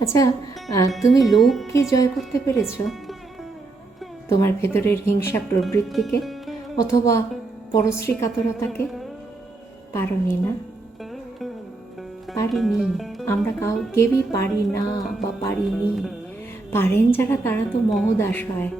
আচ্ছা তুমি লোককে জয় করতে পেরেছ? তোমার ভেতরের হিংসা প্রবৃত্তিকে অথবা পরশ্রী কাতরতাকে পারনি না? পারিনি। আমরা কাউ কেউই পারি না বা পারিনি। পারেন যারা, তারা তো মহদাস হয়।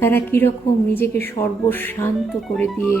তারা কীরকম নিজেকে সর্বশান্ত করে দিয়ে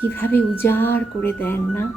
কীভাবে উজাড় করে দেন না?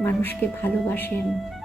মানুষকে ভালোবাসেন।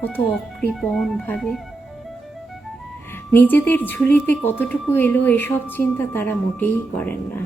কত অকৃপণ ভাবে নিজেদের ঝুলিতে কতটুকু এলো এসব চিন্তা তারা মোটেই করেন না।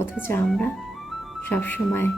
অথচ আমরা সবসময়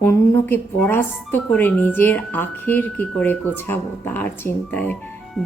অন্যকে পরাস্ত করে নিজের আখের কি করে গোছাবো তার চিন্তায়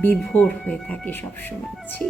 বিভোর হয়ে থাকি সবসময়। ছি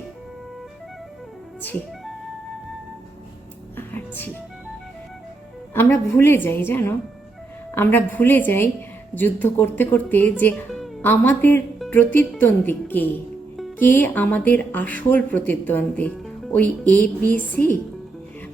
ছি, আর ছি। আমরা ভুলে যাই, জানো? আমরা ভুলে যাই যুদ্ধ করতে করতে যে আমাদের প্রতিদ্বন্দ্বী কে? কে আমাদের আসল প্রতিদ্বন্দ্বী? ওই এ বি সি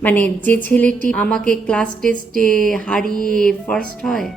মানে যে ছেলেটি আমাকে ক্লাস টেস্টে হারিয়ে ফার্স্ট হয়,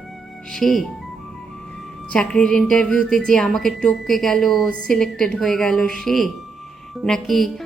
সে? চাকরির ইন্টারভিউতে যে আমাকে টপকে গেল সিলেক্টেড হয়ে গেল, সে? নাকি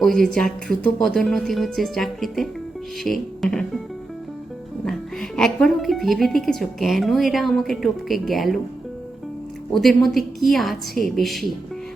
ওই যে যার দ্রুত পদোন্নতি হচ্ছে চাকরিতে, সে? একবারও কি ভেবে দেখেছ কেন এরা আমাকে টপকে গেল? ওদের মধ্যে কি আছে বেশি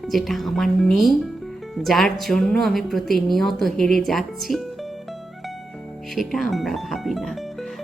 যেটা আমার নেই, যার জন্য আমি প্রতিনিয়ত হেরে যাচ্ছি? সেটা আমরা ভাবি না।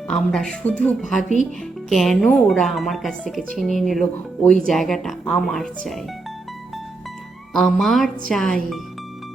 আমরা শুধু ভাবি কেন ওরা আমার কাছ থেকে ছিনিয়ে নিল, ওই জায়গাটা আমার চাই। আমার চাই,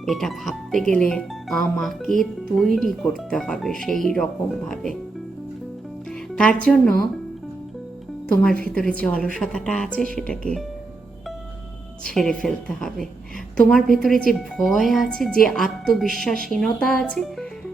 এটা ভাবতে গেলে আমাকে তৈরি করতে হবে সেই রকমভাবে তার জন্য তোমার ভেতরে যে অলসতাটা আছে সেটাকে ছেড়ে ফেলতে হবে। তোমার ভেতরে যে ভয় আছে, যে আত্মবিশ্বাসহীনতা আছে,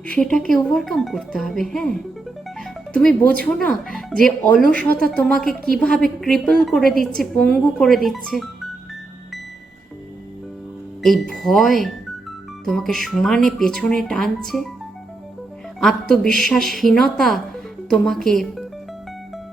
সেটাকে ওভারকাম করতে হবে হ্যাঁ? তুমি বোঝো না যে অলসতা তোমাকে কীভাবে ক্রিপল করে দিচ্ছে, পঙ্গু করে দিচ্ছে। এই ভয় তোমাকে সমানে পেছনে টানছে। আত্মবিশ্বাসহীনতা তোমাকে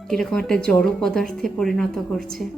কীরকম একটা জড় পদার্থে পরিণত করছে।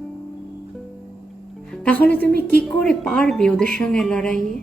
তাহলে তুমি কি করে পারবে ওদের সঙ্গে লড়াইয়ে?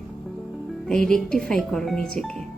তাই রেকটিফাই করো নিজেকে।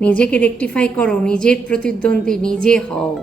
নিজেকে রেকটিফাই করো, নিজের প্রতিদ্বন্দ্বী নিজে হও।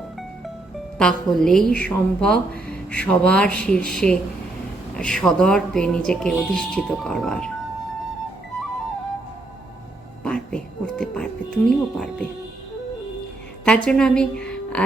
তাহলেই সম্ভব সবার শীর্ষে সদর্পে নিজেকে অধিষ্ঠিত করবার। পারবে, করতে পারবে, তুমিও পারবে। তার জন্য আমি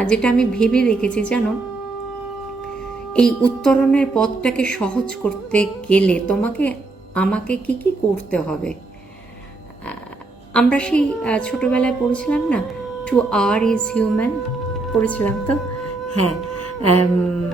যেটা আমি ভেবে রেখেছি, জানো, এই উত্তরণের পথটাকে সহজ করতে গেলে তোমাকে, আমাকে কি কি করতে হবে? আমরা সেই ছোটোবেলায় পড়েছিলাম না? টু আর ইজ হিউম্যান পড়েছিলাম তো? হ্যাঁ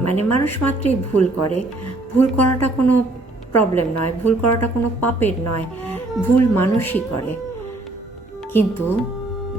মানে মানুষ মাত্রই ভুল করে। ভুল করাটা কোনো প্রবলেম নয়, ভুল করাটা কোনো পাপের নয়। ভুল মানুষই করে। কিন্তু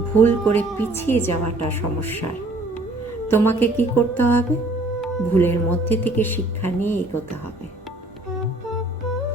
ভুল করে পিছিয়ে যাওয়াটা সমস্যার। তোমাকে কি করতে হবে? ভুলের মধ্যে থেকে শিক্ষা নিয়ে এগোতে হবে।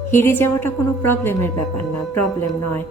হেরে যাওয়াটা কোনো প্রবলেমের ব্যাপার না, প্রবলেম নয়।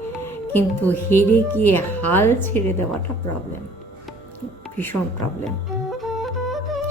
কিন্তু হেরে গিয়ে হাল ছেড়ে দেওয়াটা প্রবলেম, ভীষণ প্রবলেম।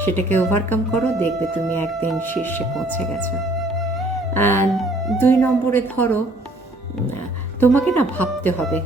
সেটাকে ওভারকাম করো, দেখবে তুমি একদিন শীর্ষে পৌঁছে গেছো। দুই নম্বরে ধরো, তোমাকে না ভাবতে হবে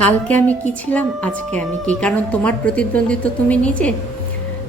কালকে আমি কি ছিলাম, আজকে আমি কি? কারণ তোমার প্রতিদ্বন্দ্বী তো তুমি নিজে।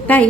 তাই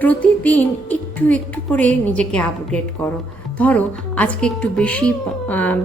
প্রতিদিন একটু একটু করে নিজেকে আপগ্রেড করো। ধরো, আজকে একটু বেশি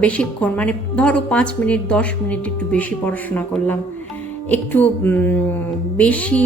বেশিক্ষণ মানে ধরো পাঁচ মিনিট, দশ মিনিট একটু বেশি পড়াশোনা করলাম। একটু বেশি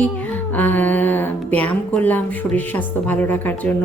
ব্যায়াম করলাম, শরীর স্বাস্থ্য ভালো রাখার জন্য।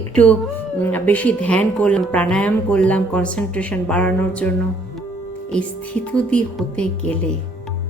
একটু বেশি ধ্যান করলাম, প্রাণায়াম করলাম কনসেন্ট্রেশন বাড়ানোর জন্য। এই স্থিতদি হতে গেলে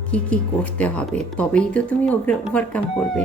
কি কি করতে হবে? তবেই তো তুমি ওভারকাম করবে।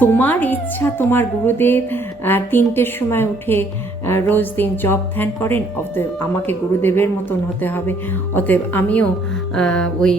তোমার ইচ্ছা, তোমার গুরুদেব তিনটের সময় উঠে রোজ দিন জব ধ্যান করেন, অতএব আমাকে গুরুদেবের মতন হতে হবে। অতএব আমিও ওই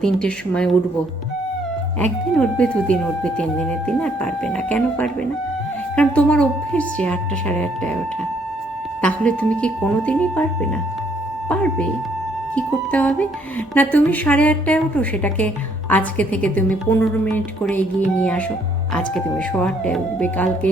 তিনটের সময় উঠব। একদিন উঠবে, দুদিন উঠবে তিন দিনের দিন আর পারবে না। কেন পারবে না? কারণ তোমার অভ্যেস যে আটটা সাড়ে আটটায় ওঠা। তাহলে তুমি কি কোনো দিনই পারবে না? পারবে। কি করতে হবে? না, তুমি সাড়ে আটটায় ওঠো, সেটাকে আজকে থেকে তুমি পনেরো মিনিট করে এগিয়ে নিয়ে আসো। আজকে তুমি শো আটটায় উঠবে, কালকে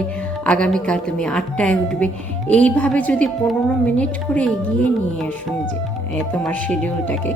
আগামীকাল তুমি আটটায় উঠবে। এইভাবে যদি পনেরো মিনিট করে এগিয়ে নিয়ে আসো যে তোমার শিডিউলটাকে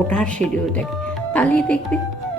ওঠার শিডিউলটাকে তাহলেই দেখবে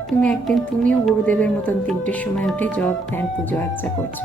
তুমি একদিন তুমিও গুরুদেবের মতন তিনটের সময় উঠে জব ধ্যান, পুজো আর্চা করছ,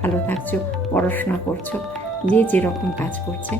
ভালো থাকছো, পড়াশোনা করছ, যে যেরকম কাজ করছে।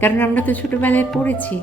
কারণ আমরা তো ছোটোবেলায় পড়েছি।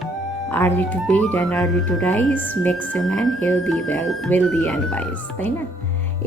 Early to bed and early to rise makes a man healthy well wealthy and wise তাই না?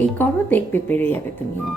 এই করো দেখবে পেরে যাবে তুমিও।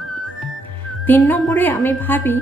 তিন নম্বরে আমি ভাবি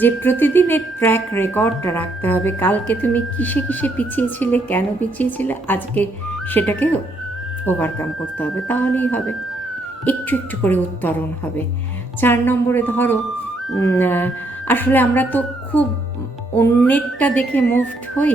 যে প্রতিদিনের ট্র্যাক রেকর্ডটা রাখতে হবে। কালকে তুমি কিসে কিসে পিছিয়েছিলে, কেন পিছিয়েছিলে? আজকে সেটাকে ওভারকাম করতে হবে, তাহলেই হবে। একটু একটু করে উত্তরণ হবে। চার নম্বরে ধরো আসলে আমরা তো খুব অন্যেরটা দেখে মুভড হই।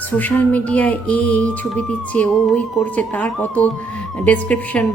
সোশ্যাল মিডিয়ায় এই এই ছবি দিচ্ছে, ও ওই করছে, তার কত ডেসক্রিপশন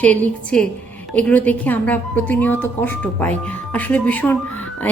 সে লিখছে, এগুলো দেখে আমরা প্রতিনিয়ত কষ্ট পাই। আসলে ভীষণ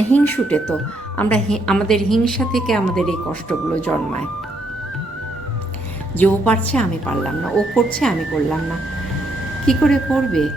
হিংসুটে তো। আমরা আমাদের হিংসা থেকে আমাদের এই কষ্টগুলো জন্মায়। যে ও পারছে, আমি পারলাম না। ও করছে, আমি করলাম না। কি করে করবে?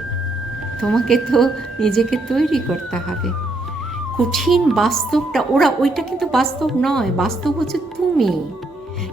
তোমাকে তো নিজেকে তৈরি করতে হবে। কঠিন বাস্তবটা, ওরা ওইটা কিন্তু বাস্তব নয়, বাস্তব হচ্ছে তুমি।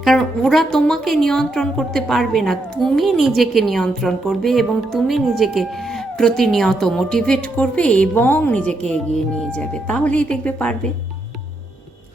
কারণ ওরা তোমাকে নিয়ন্ত্রণ করতে পারবে না, তুমি নিজেকে নিয়ন্ত্রণ করবে এবং তুমি নিজেকে প্রতিনিয়ত মোটিভেট করবে এবং নিজেকে এগিয়ে নিয়ে যাবে, তাহলেই দেখবে পারবে।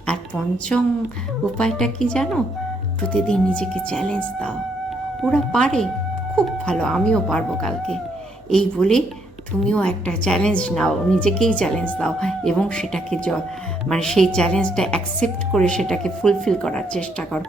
আর পঞ্চম উপায়টা কি জানো? প্রতিদিন নিজেকে চ্যালেঞ্জ দাও। ওরা পারে, খুব ভালো, আমিও পারব কালকে। এই বলে তুমিও একটা চ্যালেঞ্জ নাও, নিজেকেই চ্যালেঞ্জ দাও এবং সেটাকে জ মানে সেই চ্যালেঞ্জটা অ্যাকসেপ্ট করে সেটাকে ফুলফিল করার চেষ্টা করো।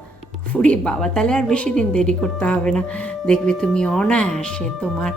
ফুরে বাবা, তাহলে আর বেশি দিন দেরি করতে হবে না। দেখবে তুমি অনায়াসে তোমার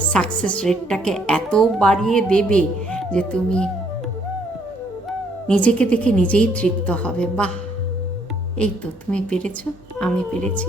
সাকসেস রেটটাকে এত বাড়িয়ে দেবে যে তুমি নিজেকে দেখে নিজেই তৃপ্ত হবে। বাহ! এই তো, তুমি পেরেছ, আমি পেরেছি।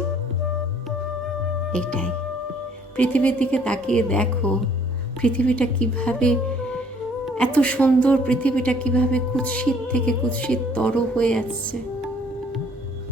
এটাই। পৃথিবীর দিকে তাকিয়ে দেখো, পৃথিবীটা কীভাবে, এত সুন্দর পৃথিবীটা কীভাবে কুৎসিত থেকে কুৎসিত তর হয়ে যাচ্ছে।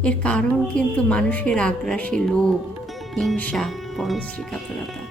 এর কারণ কিন্তু মানুষের আগ্রাসী লোভ, হিংসা, পরশ্রীকাতরতা।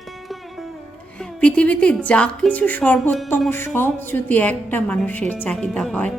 পৃথিবীতে যা কিছু সর্বোত্তম সব যদি একটা মানুষের চাহিদা হয়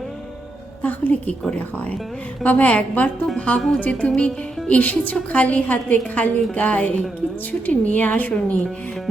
তাহলে কি করে হয়? বাবা, একবার তো ভাবো যে তুমি এসেছ খালি হাতে, খালি গায়ে। কিচ্ছুটি নিয়ে আসনি।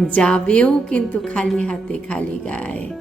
যাবেও কিন্তু খালি হাতে, খালি গায়ে।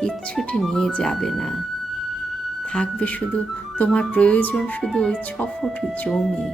কিচ্ছুটি নিয়ে যাবে না। থাকবে শুধু তোমার প্রয়োজন শুধু ওই ছ ফুট জমি।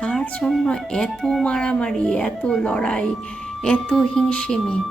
তার জন্য এত মারামারি, এত লড়াই, এত হিংসেমি।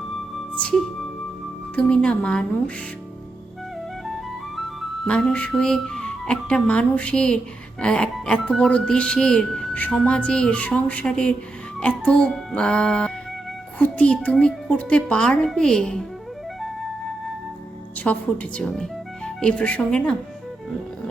ছি, তুমি না মানুষ। মানুষ হয়ে একটা মানুষের এত বড় দেশের, সমাজের, সংসারের এত ক্ষতি তুমি করতে পারবে? ছ ফুট জমি। এই প্রসঙ্গে না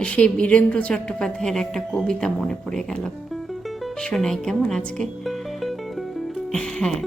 সেই বীরেন্দ্র চট্টোপাধ্যায়ের একটা কবিতা মনে পড়ে গেল। শোনাই কেমন আজকে? হ্যাঁ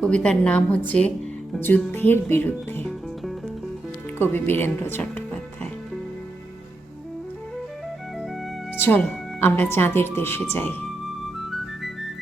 কবিতার নাম হচ্ছে যুদ্ধের বিরুদ্ধে। কবি বীরেন্দ্র চট্টোপাধ্যায়। চলো, আমরা চাঁদের দেশে যাই।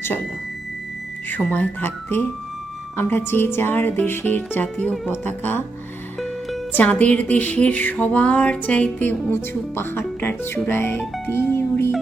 চলো, সময় থাকতে আমরা যে যার দেশের জাতীয় পতাকা, চাঁদের দেশের সবার চাইতে উঁচু পাহাড়টার চূড়ায় দিয়ে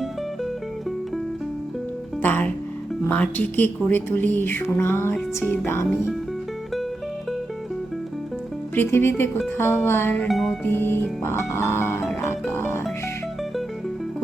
তার মাটিকে করে তুলি সোনার চেয়ে দামি। পৃথিবীতে কোথাও আর নদী, পাহাড়, আকাশ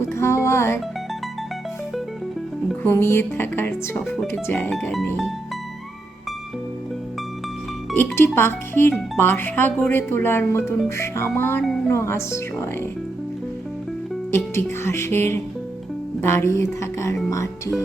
কোথাও আর ঘুমিয়ে থাকার ছ ফুট জায়গা নেই। একটি পাখির বাসা গড়ে তোলার মতন সামান্য আশ্রয়, একটি ঘাসের দাঁড়িয়ে থাকার মাটি।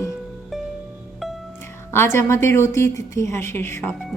আজ আমাদের অতীত ইতিহাসের স্বপ্ন,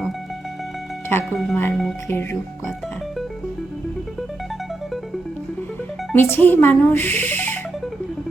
ঠাকুরমার মুখের রূপকথা। মিছেই মানুষ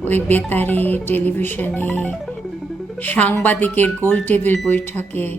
ওই বেতারে, টেলিভিশনে, সাংবাদিকের গোল টেবিল বৈঠকে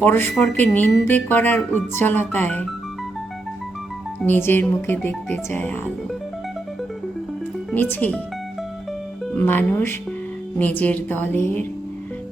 পরস্পরকে নিন্দে করার উজ্জ্বলতায় নিজের মুখে দেখতে চায় আলো। মিছেই মানুষ নিজের দলের,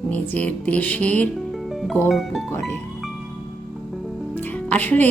নিজের দেশের গর্ব করে। আসলে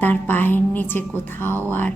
তার পায়ের নিচে কোথাও আর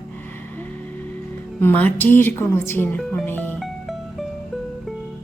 মাটির কোনো চিহ্ন নেই।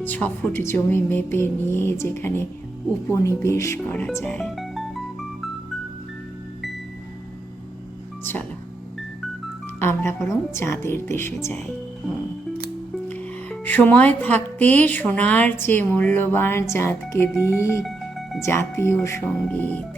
ছ ফুট জমি মেপে নিয়ে যেখানে উপনিবেশ করা যায়। চলো, আমরা বরং চাঁদের দেশে যাই। সময় থাকতে সোনার চেয়ে মূল্যবান চাঁদকে দিই জাতীয় সংগীত।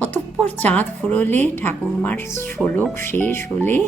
অতঃপর চাঁদ ফুরলে, ঠাকুরমার শোলক শেষ হলে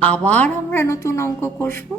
আবার আমরা নতুন অঙ্ক কষব।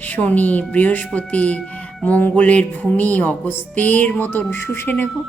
শনি, বৃহস্পতি, মঙ্গলের ভূমি অগস্তের মতন শুষে নেব।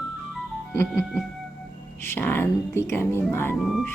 শান্তিকামী মানুষ।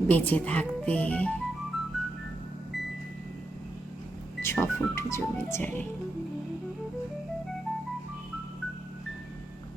বেঁচে থাকতে ছ ফুট জমি চাই।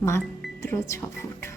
মাত্র ছ ফুট।